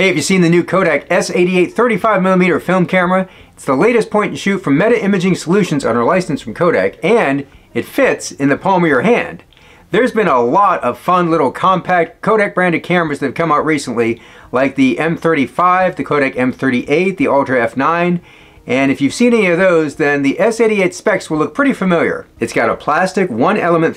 Hey, have you seen the new Kodak S88 35mm film camera? It's the latest point and shoot from Meta Imaging Solutions under license from Kodak, and it fits in the palm of your hand. There's been a lot of fun little compact Kodak branded cameras that have come out recently, like the M35, the Kodak M38, the Ultra F9, and if you've seen any of those, then the S88 specs will look pretty familiar. It's got a plastic, one element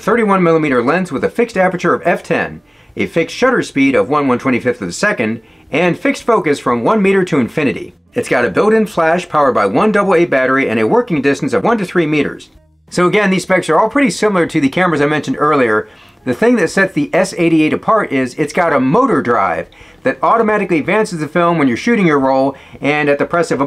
31mm lens with a fixed aperture of f10, a fixed shutter speed of 1 125th of a second, and fixed focus from 1 meter to infinity. It's got a built-in flash powered by one AA battery and a working distance of 1 to 3 meters. So again, these specs are all pretty similar to the cameras I mentioned earlier. The thing that sets the S88 apart is it's got a motor drive that automatically advances the film when you're shooting your roll and at the press of a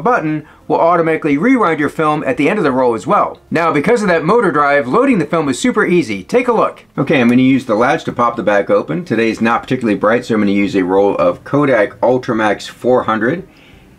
button will automatically rewind your film at the end of the roll as well. Now because of that motor drive, loading the film is super easy. Take a look. Okay, I'm going to use the latch to pop the back open. Today's not particularly bright so I'm going to use a roll of Kodak Ultramax 400.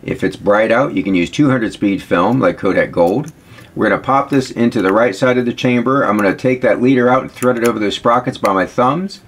If it's bright out you can use 200 speed film like Kodak Gold. We're going to pop this into the right side of the chamber. I'm going to take that leader out and thread it over those sprockets by my thumbs.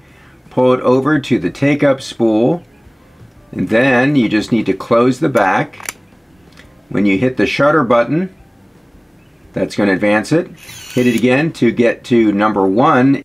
Pull it over to the take-up spool and then you just need to close the back. When you hit the shutter button, that's going to advance it. Hit it again to get to number one.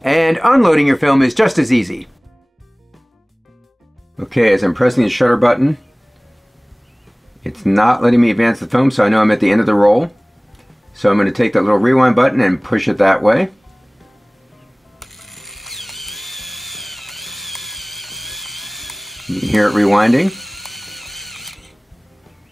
And unloading your film is just as easy. Okay, as I'm pressing the shutter button, it's not letting me advance the film, so I know I'm at the end of the roll. So I'm going to take that little rewind button and push it that way. You can hear it rewinding.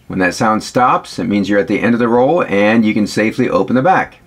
When that sound stops, it means you're at the end of the roll and you can safely open the back.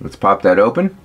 Let's pop that open.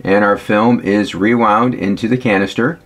And our film is rewound into the canister.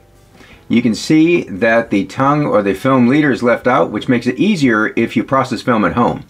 You can see that the tongue or the film leader is left out, which makes it easier if you process film at home.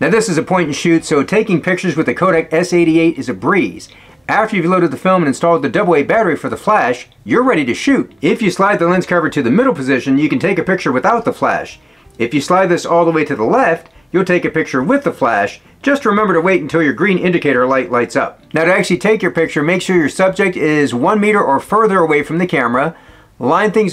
Now this is a point and shoot, so taking pictures with the Kodak S88 is a breeze. After you've loaded the film and installed the AA battery for the flash, you're ready to shoot. If you slide the lens cover to the middle position, you can take a picture without the flash. If you slide this all the way to the left, you'll take a picture with the flash. Just remember to wait until your green indicator light lights up. Now to actually take your picture, make sure your subject is one meter or further away from the camera line things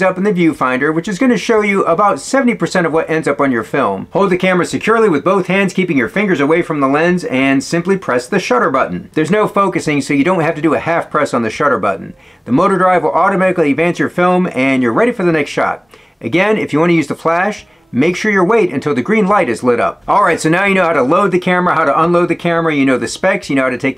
up in the viewfinder, which is going to show you about 70% of what ends up on your film. Hold the camera securely with both hands, keeping your fingers away from the lens, and simply press the shutter button. There's no focusing, so you don't have to do a half press on the shutter button. The motor drive will automatically advance your film, and you're ready for the next shot. Again, if you want to use the flash, make sure you wait until the green light is lit up. Alright, so now you know how to load the camera, how to unload the camera, you know the specs, you know how to take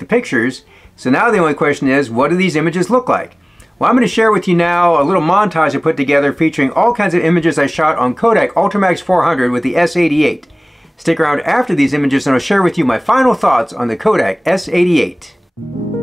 the pictures. So now the only question is, what do these images look like? Well, I'm going to share with you now a little montage I put together featuring all kinds of images I shot on Kodak Ultramax 400 with the S88. Stick around after these images and I'll share with you my final thoughts on the Kodak S88.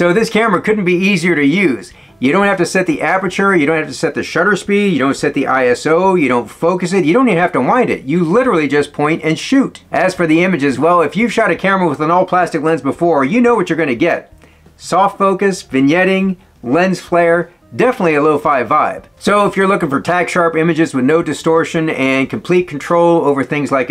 So this camera couldn't be easier to use. You don't have to set the aperture, you don't have to set the shutter speed, you don't set the ISO, you don't focus it, you don't even have to wind it. You literally just point and shoot. As for the images, well, if you've shot a camera with an all plastic lens before, you know what you're gonna get. Soft focus, vignetting, lens flare, definitely a lo-fi vibe. So if you're looking for tack sharp images with no distortion and complete control over things like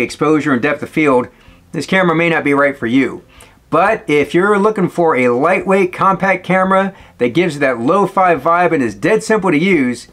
exposure and depth of field, this camera may not be right for you. But if you're looking for a lightweight compact camera that gives you that lo-fi vibe and is dead simple to use,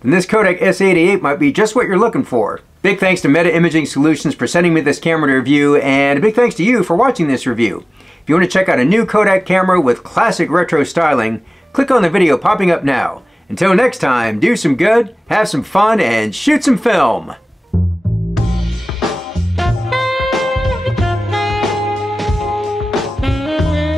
then this Kodak S88 might be just what you're looking for. Big thanks to Meta Imaging Solutions for sending me this camera to review, and a big thanks to you for watching this review. If you want to check out a new Kodak camera with classic retro styling, click on the video popping up now. Until next time, do some good, have some fun, and shoot some film!